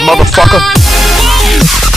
motherfucker.